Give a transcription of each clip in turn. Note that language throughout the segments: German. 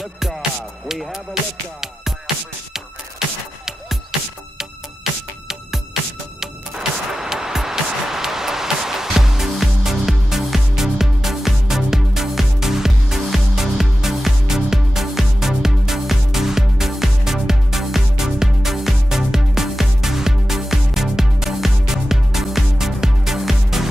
Liftoff. We have a liftoff.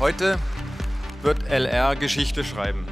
Heute wird LR Geschichte schreiben.